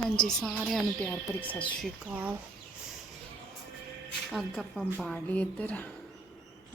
ਹਾਂਜੀ, ਸਾਰਿਆਂ ਨੂੰ ਪਿਆਰ ਭਰੀ ਸਤਿ ਸ਼੍ਰੀ ਅਕਾਲ। ਅੱਗ ਆਪਾਂ ਬਾਲ ਲਈ ਇੱਧਰ।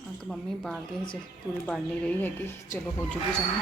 ਅੱਗ ਮੰਮੀ ਬਾਲ ਕੇ ਹਜੇ ਪੂਰੀ ਬਣ ਨਹੀਂ ਰਹੀ ਹੈਗੀ। ਚਲੋ, ਹੋ ਜੂਗੀ ਜਮਾ।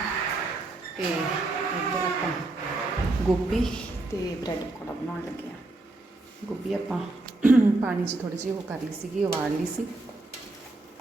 ਤੇ ਇੱਧਰ ਆਪਾਂ ਗੋਭੀ ਤੇ ਬ੍ਰੈਡ ਪਕੌੜਾ ਬਣਾਉਣ ਲੱਗੇ ਆ ਗੋਭੀ ਆਪਾਂ ਪਾਣੀ 'ਚ ਥੋੜੀ ਜਿਹੀ ਉਹ ਕਰ ਲਈ ਸੀਗੀ, ਉਬਾਲ ਲਈ ਸੀ।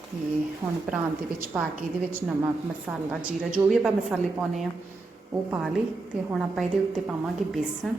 ਤੇ ਹੁਣ ਪ੍ਰਾਂਤ ਦੇ ਵਿੱਚ ਪਾ ਕੇ ਇਹਦੇ ਵਿੱਚ ਨਮਕ, ਮਸਾਲਾ, ਜੀਰਾ, ਜੋ ਵੀ ਆਪਾਂ ਮਸਾਲੇ ਪਾਉਨੇ ਆ, ਉਹ ਪਾ ਲਈ ਤੇ ਹੁਣ ਆਪਾਂ ਇਹਦੇ ਉੱਤੇ ਪਾਵਾਂਗੇ ਬੇਸਣ।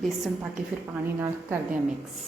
ਬੇਸਣ ਪਾ ਕੇ ਫਿਰ ਪਾਣੀ ਨਾਲ ਕਰਦੇ ਆ ਮਿਕਸ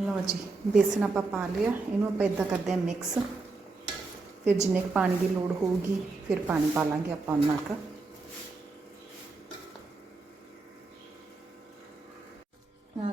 ਲਓ ਜੀ ਬੇਸਣ ਆਪਾਂ ਪਾ ਲਿਆ ਇਹਨੂੰ ਆਪਾਂ ਇਦਾਂ ਕਰਦੇ ਆ ਮਿਕਸ ਫਿਰ ਜਿੰਨੇ ਕੁ ਪਾਣੀ ਦੀ ਲੋੜ ਹੋਊਗੀ ਫਿਰ ਪਾਣੀ ਪਾ ਲਾਂਗੇ ਆਪਾਂ ਉਹਨਾਂ ਕੁ।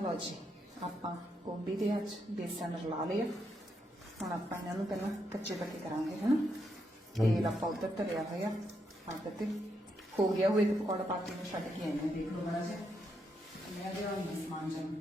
ਲਓ ਜੀ ਆਪਾਂ ਗੋਭੀ ਦੇ ਵਿੱਚ ਬੇਸਣ ਰਲਾ ਲਿਆ। ਹੁਣ ਆਪਾਂ ਇਹਨਾਂ ਨੂੰ ਪਹਿਲਾਂ ਕੱਚੇ ਪੱਕੇ ਕਰਾਂਗੇ ਹਨਾ? ਤੇਲ ਆਪਾਂ ਉੱਧਰ ਧਰਿਆ ਹੋਇਆ ਅੱਗ ਤੇ। ਹੋ ਗਿਆ ਉਹ ਇੱਕ ਪਕੌੜਾ ਪਾ ਕੇ ਮੈਂ ਛੱਡ ਕੇ ਆਈ ਹਾਂ ਦੇਖ ਲਓ ਬੜਾ ਜਿਹਾ। ਮੈਂ ਜਿਹੜਾ ਸਮਾਨ ਜਨ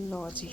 ਲੋ ਜੀ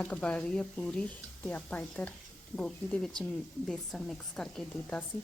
ਅੱਗ ਬਲ ਰਹੀ ਹੈ ਪੂਰੀ ਤੇ ਆਪਾਂ ਇੱਧਰ ਗੋਭੀ ਦੇ ਵਿੱਚ ਬੇਸਣ ਮਿਕਸ ਕਰਕੇ ਦਿੱਤਾ ਸੀ।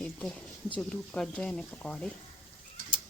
ਇੱਧਰ ਜਗਰੂ ਕੱਢ ਰਹੇ ਨੇ ਪਕੌੜੇ।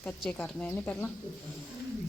ਕੱਚੇ ਕਰਨੇ ਨੇ ਪਹਿਲਾਂ।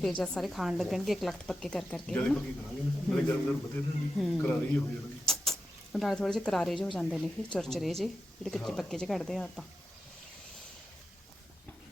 ਫਿਰ ਜਦ ਸਾਰੇ ਖਾਣ ਲੱਗਣਗੇ ਇੱਕ ਲੱਖ ਪੱਕੇ ਕਰ ਕਰਕੇ ਜ਼ਿਆਦਾ ਪੱਕੀ ਕਰਾਂਗੇ? ਨਾ ਨਾਲੇ ਗਰਮ ਗਰਮ ਰਹਿਣਗੇ ਕਰਾਰੀ ਹੋ ਜਾਣਗੇ। ਨਾਲ ਥੋੜੇ ਜਿਹੇ ਕਰਾਰੇ ਜਿਹੇ ਹੋ ਜਾਂਦੇ ਨੇ ਫਿਰ ਚੁਰਚਰੇ ਜਿਹੇ ਜਿਹੜੇ ਕੱਚੇ ਪੱਕੇ ਜਿਹੇ ਕੱਢਦੇ ਆ ਆਪਾਂ।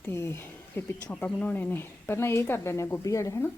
ਤੇ ਫਿਰ ਪਿੱਛੋਂ ਆਪਾਂ ਬਣਾਉਣੇ ਨੇ। ਪਹਿਲਾਂ ਇਹ ਕਰ ਲੈਣੇ ਆ ਗੋਭੀ ਵਾਲੇ ਹਨਾ।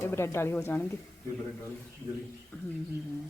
ਤੇ ਬ੍ਰੈਡ ਵਾਲੇ ਹੋ ਜਾਣਗੇ। ਤੇ ਬ੍ਰੈਡ ਵਾਲੀ ਜਿਹੜੀ।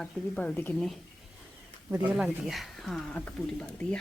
ਅੱਗ ਵੀ ਬਲਦੀ ਕਿੰਨੀ। ਵਧੀਆ ਲੱਗਦੀ ਆ। ਹਾਂ ਅੱਗ ਪੂਰੀ ਬਲਦੀ ਆ।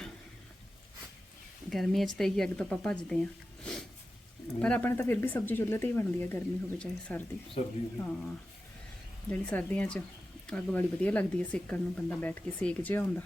ਗਰਮੀਆਂ 'ਚ ਤਾਂ ਇਹੀ ਅੱਗ ਤੋਂ ਆਪਾਂ ਭੱਜਦੇ ਆ। ਪਰ ਆਪਣੇ ਤਾਂ ਫਿਰ ਵੀ ਸਬਜ਼ੀ ਚੁੱਲ੍ਹੇ ਤੇ ਹੀ ਬਣਦੀ ਆ ਗਰਮੀ ਹੋਵੇ ਚਾਹੇ ਸਰਦੀ। ਸਰਦੀ ਹਾਂ। ਜਿਹੜੀ ਸਰਦੀਆਂ 'ਚ ਅੱਗ ਵਾਲੀ ਵਧੀਆ ਲੱਗਦੀ ਹੈ ਸੇਕਣ ਨੂੰ ਬੰਦਾ ਬੈਠ ਕੇ ਸੇਕ ਜਿਹਾ ਆਉਂਦਾ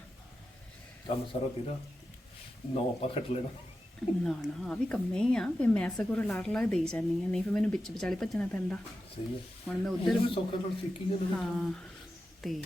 ਕੰਮ ਸਾਰਾ ਤੇਰਾ ਨੌ ਆਪਾਂ ਖੱਟ ਲੈਣਾ। ਨਾ ਨਾ ਆ ਵੀ ਕੰਮੇ ਹੀ ਆ ਫਿਰ ਮੈਂ ਸਗੋਂ ਲਾੜ ਲਾ ਦੇਈ ਜਾਂਦੀ ਆ ਨਹੀਂ ਫਿਰ ਮੈਨੂੰ ਵਿੱਚ ਵਿਚਾਲੇ ਭੱਜਣਾ ਪੈਂਦਾ। ਸਹੀ ਹੈ। ਹੁਣ ਮੈਂ ਉਧਰ ਵੀ ਸੌਖਾ ਕਰ ਸਿੱਕੀ ਨੇ। ਹਾਂ ਤੇ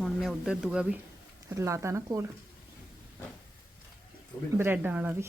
ਹੁਣ ਮੈਂ ਉਧਰ ਦੂਗਾ ਵੀ ਲਾਤਾ ਨਾ ਕੋਲ। ਬ੍ਰੈਡਾਂ ਵਾਲਾ ਵੀ।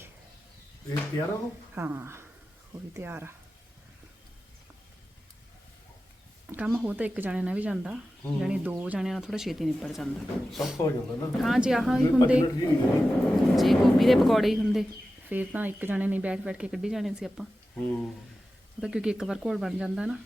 ਇਹ ਤਿਆਰ ਆ ਉਹ? ਹਾਂ ਉਹ ਵੀ ਤਿਆਰ ਆ। ਕੰਮ ਹੋ ਤਾਂ ਇੱਕ ਜਣੇ ਨਾਲ ਵੀ ਜਾਂਦਾ ਜਾਣੀ ਦੋ ਜਣਿਆਂ ਨਾਲ ਥੋੜਾ ਛੇਤੀ ਨਿਪਟ ਜਾਂਦਾ। ਸੌਖਾ ਹੋ ਜਾਂਦਾ ਨਾ। ਹਾਂ ਜੇ ਆਹ ਹੀ ਹੁੰਦੇ ਜੇ ਗੋਭੀ ਦੇ ਪਕੌੜੇ ਹੀ ਹੁੰਦੇ ਫੇਰ ਤਾਂ ਇੱਕ ਜਣੇ ਨਹੀਂ ਬੈਠ ਬੈਠ ਕੇ ਕੱਢੀ ਜਾਣੇ ਸੀ ਆਪਾਂ। ਹੂੰ। ਉਹ ਤਾਂ ਕਿਉਂਕਿ ਇੱਕ ਵਾਰ ਘੋਲ ਬਣ ਜਾਂਦਾ ਨਾ।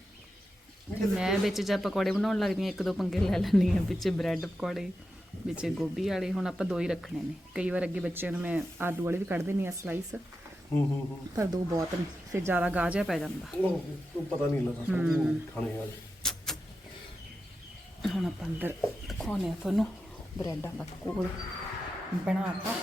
ਤੇ ਮੈਂ ਵਿੱਚ ਜਦ ਪਕੌੜੇ ਬਣਾਉਣ ਲੱਗਦੀ ਇੱਕ ਦੋ ਪੰਗੇ ਲੈ ਲੈਂਦੀ ਹਾਂ ਵਿੱਚ ਬ੍ਰੈਡ ਪਕੌੜੇ ਵਿੱਚ ਗੋਭੀ ਵਾਲੇ ਹੁਣ ਆਪਾਂ ਦੋ ਹੀ ਰੱਖਣੇ ਨੇ। ਕਈ ਵਾਰ ਅੱਗੇ ਬੱਚਿਆਂ ਨੂੰ ਮੈਂ ਆਲੂ ਵਾਲੇ ਵੀ ਕੱਢ ਦਿੰਦੀ ਆ ਸਲਾਈਸ ਹੂੰ ਹੂੰ ਪਰ ਦੋ ਬਹੁਤ ਨੇ ਫਿਰ ਜ਼ਿਆਦਾ ਗਾਹ ਜਿਹਾ ਪੈ ਜਾਂਦਾ। ਉਹ ਪਤਾ ਨਹੀਂ ਲੱਗਦਾ ਖਾਣੇ ਆ ਹੁਣ ਆਪਾਂ ਅੰਦਰ ਦਿਖਾਉਂਦੇ ਆ ਤੁਹਾਨੂੰ ਬ੍ਰੈਡਾਂ ਦਾ ਕੋਲ ਬਣਾਤਾ।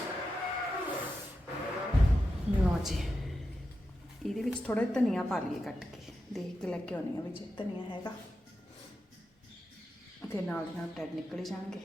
ਲਓ ਜੀ, ਇਹਦੇ ਵਿੱਚ ਥੋੜਾ ਜਿਹਾ ਧਨੀਆ ਪਾ ਲਈਏ ਕੱਟ ਕੇ। ਦੇਖ ਕੇ ਲੈ ਕੇ ਆਉਣੀ ਆ ਵਿੱਚ ਧਨੀਆ ਹੈਗਾ, ਤੇ ਨਾਲ ਨਾਲ ਬ੍ਰੈਡ ਨਿਕਲ ਜਾਣਗੇ।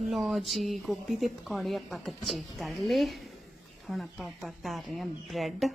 ਲਓ ਜੀ, ਗੋਭੀ ਦੇ ਪਕੌੜੇ ਆਪਾਂ ਕੱਚੇ ਕਰ ਲਏ। ਹੁਣ ਆਪਾਂ ਆਪਾਂ ਕਰ ਰਹੇ ਹਾਂ ਬ੍ਰੈਡ।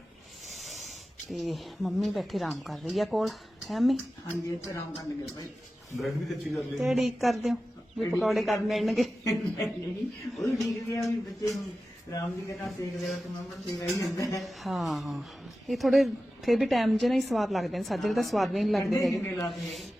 ਤੇ ਮੰਮੀ ਬੈਠੀ ਆਰਾਮ ਕਰ ਰਹੀ ਆ ਕੋਲ। ਹੈ ਮੰਮੀ? ਹਾਂਜੀ ਇੱਥੇ ਆਰਾਮ ਕਰਨ ਲੱਗੇ ਭਾਈ। ਬ੍ਰੈਡ ਵੀ ਕੱਚੀ ਕਰ ਲਈ ਤੇ ਢੀਕ ਕਰਦੇ ਹੋ? ਵੀ ਪਕੌੜੇ ਕਰ ਮਿਲਣਗੇ ਉਹ ਵੀ ਠੀਕ ਗਿਆ ਵੀ ਬੱਚੇ ਨੂੰ ਰਾਮ ਦੀ ਕਹਿੰਦਾ ਸੇਕ ਦੇ ਵਕਤ ਮੰਮਾ ਸੇਕ ਆਈ ਜਾਂਦਾ ਹੈ। ਹਾਂ ਹਾਂ। ਇਹ ਥੋੜੇ ਫਿਰ ਵੀ ਟਾਈਮ ਜਿਹਾ ਨਹੀਂ ਸਵਾਦ ਲੱਗਦੇ ਨੇ ਸਾਜਰੇ ਤਾਂ ਸਵਾਦ ਵੀ ਨਹੀਂ ਲੱਗਦੇ ਹੈਗੇ। ਹੈ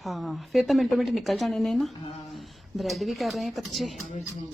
ਹਾਂ ਫਿਰ ਤਾਂ ਮਿੰਟੋ ਮਿੰਟ ਨਿਕਲ ਜਾਣੇ ਨੇ ਨਾ। ਹਾਂ। ਬ੍ਰੈਡ ਵੀ ਕਰ ਰਹੇ ਹਾਂ ਕੱਚੇ ਨੂੰ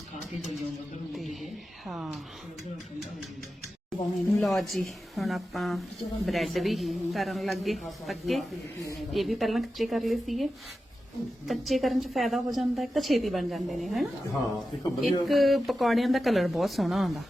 ਨੂੰ ਹਾਂ। ਲਓ ਜੀ ਹੁਣ ਆਪਾਂ ਬ੍ਰੈਡ ਵੀ ਕਰਨ ਲੱਗੇ ਪੱਕੇ। ਇਹ ਵੀ ਪਹਿਲਾਂ ਕੱਚੇ ਕਰ ਲਏ ਸੀਗੇ। ਕੱਚੇ ਕਰਨ 'ਚ ਫਾਇਦਾ ਹੋ ਜਾਂਦਾ ਇੱਕ ਤਾਂ ਛੇਤੀ ਬਣ ਜਾਂਦੇ ਨੇ ਹੈਨਾ? ਹਾਂ ਇੱਕ ਵਧੀਆ ਇੱਕ ਪਕੌੜਿਆਂ ਦਾ ਕਲਰ ਬਹੁਤ ਸੋਹਣਾ ਆਉਂਦਾ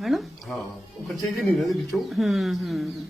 ਹੈਨਾ? ਹਾਂ ਉਹ ਕੱਚੇ ਜਿਹੇ ਨਹੀਂ ਰਹਿੰਦੇ ਵਿੱਚੋਂ। ਹੂੰ ਹੂੰ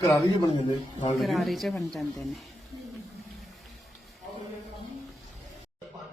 ਕਰਾਰੀ ਜਿਹੇ ਬਣ ਜਾਂਦੇ ਖਾਣ ਲੱਗੇ। ਕਰਾਰੇ ਚ ਬਣ ਜਾਂਦੇ ਨੇ।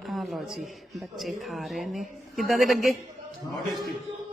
ਆ ਲਓ ਜੀ ਬੱਚੇ ਖਾ ਰਹੇ ਨੇ। ਕਿੱਦਾਂ ਦੇ ਲੱਗੇ?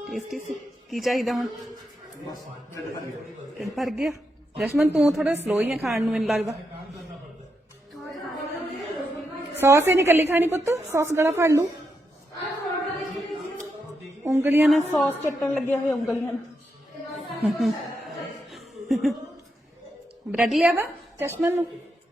ਟੇਸਟੀ ਸੀ? ਕੀ ਚਾਹੀਦਾ ਹੁਣ? ਢਿੱਡ ਭਰ ਗਿਆ? ਜਸ਼ਮਨ ਤੂੰ ਥੋੜਾ ਸਲੋ ਹੀ ਆ ਖਾਣ ਨੂੰ, ਮੈਨੂੰ ਲੱਗਦਾ। ਸੌਸ ਹੀ ਨਹੀਂ ਕੱਲੀ ਖਾਣੀ ਪੁੱਤ, ਸੌਸ ਗਲਾ ਫੜ ਲੂ ਉਂਗਲੀਆਂ ਨਾਲ ਸੌਸ ਚੱਟਣ ਲੱਗਿਆ ਹੋਇਆ, ਉਂਗਲੀਆਂ ਨਾਲ। ਬ੍ਰੈਡ ਲਿਆ ਵਾ ਚਸ਼ਮਨ ਨੂੰ।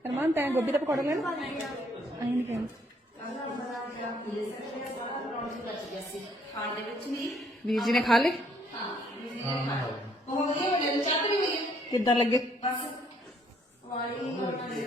ਅਰਮਾਨ ਤੈਂ ਗੋਭੀ ਦਾ ਪਕੌੜਾ ਲੈਣਾ? ਆਈ ਨਹੀਂ ਕਹਿੰਦਾ ਵੀਰ ਜੀ ਨੇ ਖਾ ਲੇ ਕਿੱਦਾਂ ਲੱਗੇ?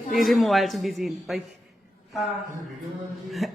ਵੀਰ ਜੀ ਮੋਬਾਈਲ 'ਚ ਬਿਜ਼ੀ ਨੇ ਭਾਈ। ਹਾਂ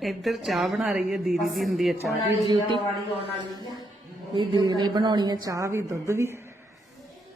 ਇੱਧਰ ਚਾਹ ਬਣਾ ਰਹੀ ਹੈ ਦੀਦੀ ਦੀ ਹੁੰਦੀ ਹੈ ਚਾਹ ਦੀ ਡਿਊਟੀ ਵਾਲੀ ਵਾਲੀ ਇਹ ਦੀਦੀ ਬਣਾਉਣੀ ਹੈ ਚਾਹ ਵੀ ਦੁੱਧ ਵੀ।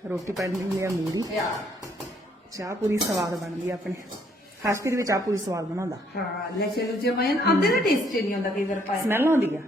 ਰੋਟੀ ਪੈਣੀ ਹੈ ਮੇਰੀ ਚਾਹ ਪੂਰੀ ਸਵਾਦ ਬਣਦੀ ਆਪਣੇ। ਦੇ ਵਿੱਚ ਚਾਹ ਪੂਰੀ ਸਵਾਦ ਬਣਾਉਂਦਾ। ਹਾਂ ਲੈ ਚਲੋ ਜੇ ਮੈਂ ਆਂਦੇ ਦਾ ਟੇਸਟ ਨਹੀਂ ਆਉਂਦਾ ਕਈ ਵਾਰ ਪਾਇਆ। ਸਮੈਲ ਆਉਂਦੀ ਆ।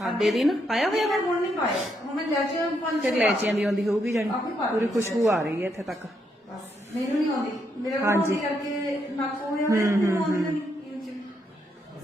ਹਾਂ ਦੇ ਦੀ ਨਾ? ਪਾਇਆ ਹੋਇਆ? ਹੁਣ ਨਹੀਂ ਪਾਇਆ। ਹੁਣ ਮੈਂ ਲੈ ਕੇ ਪੰਜ ਤੇ ਲੈਚੀਆਂ ਦੀ ਆਉਂਦੀ ਹੋਊਗੀ ਪਾ ਪੂਰੀ ਖੁਸ਼ਬੂ ਆ ਰਹੀ ਹੈ ਇੱਥੇ ਤੱਕ। ਬਸ ਮੈਨੂੰ ਨਹੀਂ ਆਉਂਦੀ। ਮੇਰੇ ਕੋਲ। ਆਉਂਦੀ ਕਰਕੇ ਨੱਕ ਹੋ ਜਾਂਦਾ ਮੈਨੂੰ ਆਉਂਦੀ ਨਹੀਂ।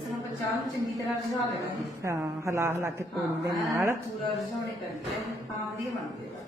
ਸਨ ਬੱਚਾ ਨੂੰ ਚੰਗੀ ਤਰ੍ਹਾਂ ਰਝਾ ਲੈਣਾ। ਹਾਂ ਹਲਾ ਹਲਾ ਕੇ ਪੂਰੀ ਦੇ ਨਾਲ। ਪੂਰਾ ਰਝਾਉਣੇ ਪੈਂਦੇ ਆ ਤਾਂ ਵਧੀਆ ਬਣਦੇ ਆ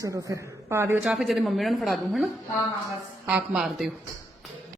ਚਲੋ ਫਿਰ ਪਾ ਦਿਓ ਚਾਹ ਫਿਰ ਜਦੇ ਮੰਮੀ ਉਹਨਾਂ ਨੂੰ ਫੜਾ ਦੂੰ ਹਨਾ? ਹਾਂ ਹਾਂ ਬਸ। ਹਾਕ ਮਾਰ ਦਿਓ।